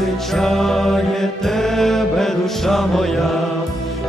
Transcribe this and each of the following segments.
величає тебе, душа моя,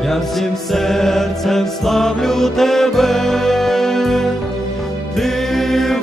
я всім серцем славлю тебе, ти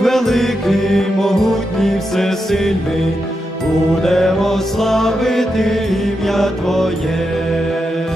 великий, могутній, всесильний, будемо славити ім'я Твоє.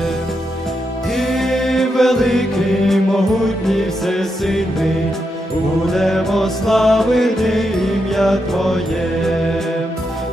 Ти великий, могутній, всесильний, будемо славити ім'я Твоє.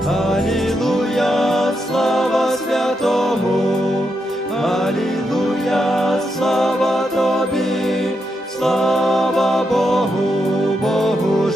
Алілуя,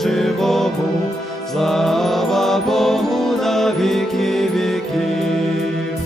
живому, слава Богу на віки віків.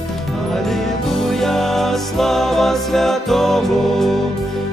Алілуя, слава святому,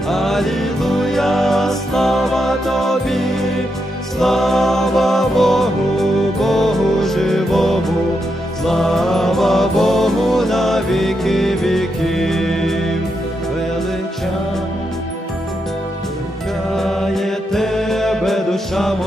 Алілуя, слава Тобі, слава Богу, Богу живому, слава Богу на віки віків.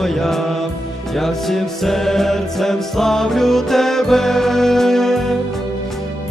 Моя, я всім серцем славлю тебе.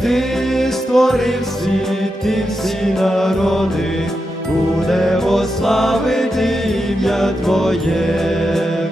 Ти створив світ і всі народи, будемо славити ім'я Твоє.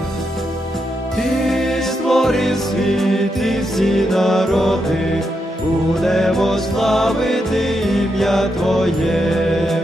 Ти створив світ і всі народи, будемо славити ім'я Твоє.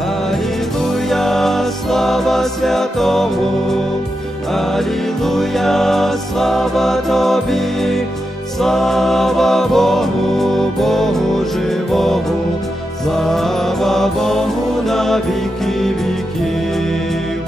Алілуя, слава святому, Алілуя, слава Тобі, слава Богу, Богу живому, слава Богу на віки віків.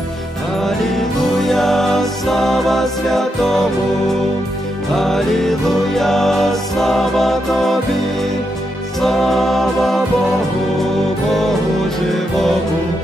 Алілуя, слава святому, Алілуя, слава Тобі, слава Богу, Богу живому,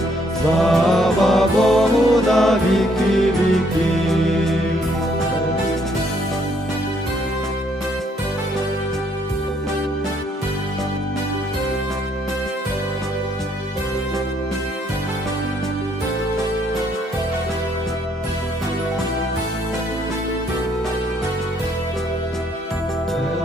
слава Богу на віки віків.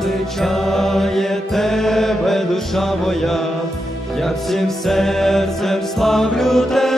Величає тебе, душа моя, я всім серцем славлю тебе,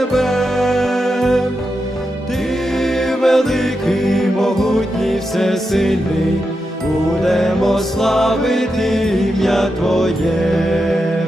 великий, могутній, всесильний, будемо славити ім'я Твоє.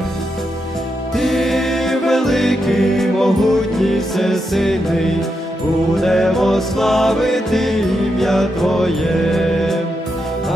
Ти великий, могутній, всесильний, будемо славити ім'я Твоє.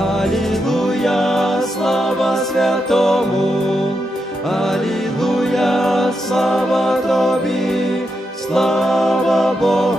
Алілуя, слава святому, Алілуя, слава Тобі, слава Богу,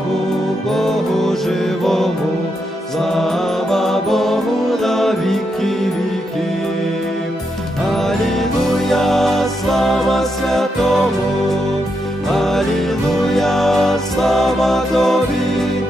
живому, слава Богу на віки віків. Алілуя, слава святому, Алілуя, слава Тобі,